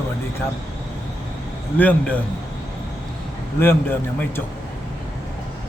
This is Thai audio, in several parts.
สวัสดีครับ เรื่องเดิม เรื่องเดิมยังไม่จบ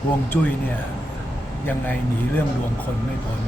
วงจุ้ยเนี่ยยังไงหนีเรื่องดวงคนไม่พ้น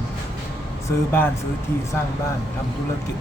ซื้อบ้านซื้อที่สร้างบ้านทำธุรกิจ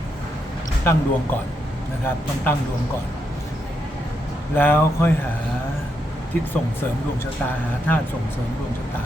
ตั้งดวงก่อนนะครับ ต้องตั้งดวงก่อน แล้วค่อยหาทิศส่งเสริมดวงชะตาหาธาตุส่งเสริมดวงชะตา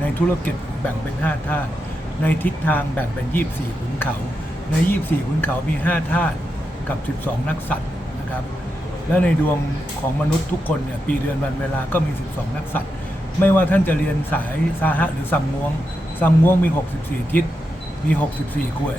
ในธุรกิจแบ่งเป็นห้าธาตุในทิศทางแบ่งเป็นยี่สี่ขุนเขา ในยี่สี่ขุนเขามีห้าธาตุ กับสิบสองนักสัตว์นะครับ และในดวงของมนุษย์ทุกคนเนี่ยปีเดือนวันเวลาก็มี 12 นักสัตว์ ไม่ว่าท่านจะเรียนสายสาหะหรือซัมม่วงซัมม่วงมี 64 ทิศมี 64กล้วย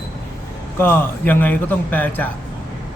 ก็ยังไงก็ต้องแปลจาก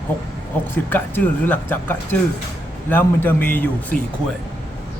6 60 กะจื้อหรือหลักจับกะจื้อแล้วมันจะมีอยู่ 4 ขวย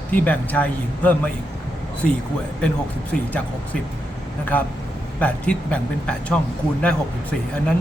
ที่แบ่งชายหญิงเพิ่มมาอีก 4 ขวยเป็น 64 จาก 60 นะครับ 8 ทิศแบ่งเป็น 8 ช่องคูณได้ 64 อันนั้น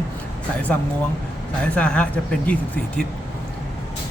สายซัมม่วง สายสาหะจะเป็น 24 ทิศ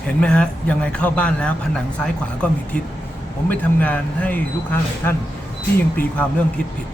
เห็นไหมฮะ ยังไงเข้าบ้านแล้วผนังซ้ายขวาก็มีทิศ ผมไปทำงานให้ลูกค้าหลายท่าน ที่ยังตีความเรื่องทิศผิด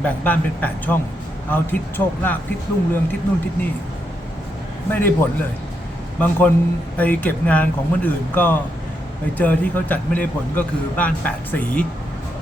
แบ่งบ้านเป็น 8 ช่อง เอาทิศโชคลาภทิศรุ่งเรืองทิศนู่นทิศนี่ ไม่ได้ผลเลย บางคนไปเก็บงานของคนอื่นก็ไปเจอที่เขาจัดไม่ได้ผลก็คือบ้าน 8 สี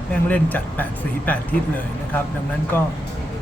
แม่งเล่นจัด 8 สี 8 ทิศเลยนะครับ ดังนั้นก็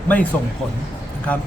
ไม่ส่งผลนะครับ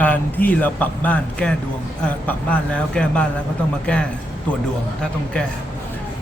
การที่เราปรับบ้านแก้ดวงอ่อปรับบ้านแล้วแก้บ้านแล้วก็ต้องมาแก้ตัวดวง ถ้าต้องแก้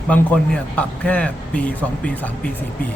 บางคนเนี่ยปรับแค่ปี 2 ปี 3 ปี 4 ปี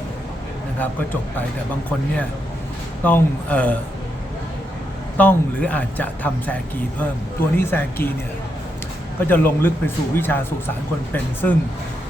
นะครับ ก็จบไปแต่บางคนเนี่ยต้องเอ่อต้องหรืออาจจะทำแซกีเพิ่ม ตัวนี้แซกีเนี่ยก็จะลงลึกไปสู่วิชาสุสานคนเป็น ซึ่ง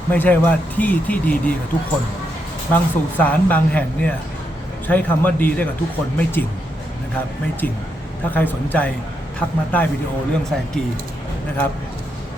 ไม่ใช่ว่าที่ที่ดีดีกับทุกคน บางสุสานบางแห่งเนี่ย ช้คำว่าดีได้กับทุกคนไม่จริงนะครับไม่จริง ถ้าใครสนใจทักมาใต้วิดีโอเรื่องแซกีนะครับ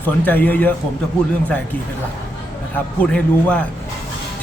สนใจเยอะๆ ผมจะพูดเรื่องแซกีเป็นหลักนะครับพูดให้รู้ว่า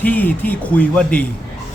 ที่ที่คุยว่าดี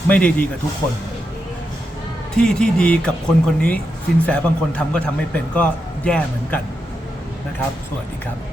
ไม่ได้ดีกับทุกคน ที่ที่ดีกับคนคนนี้สินแสบางคนทำก็ทำไม่เป็นก็แย่เหมือนกันนะครับ สวัสดีครับ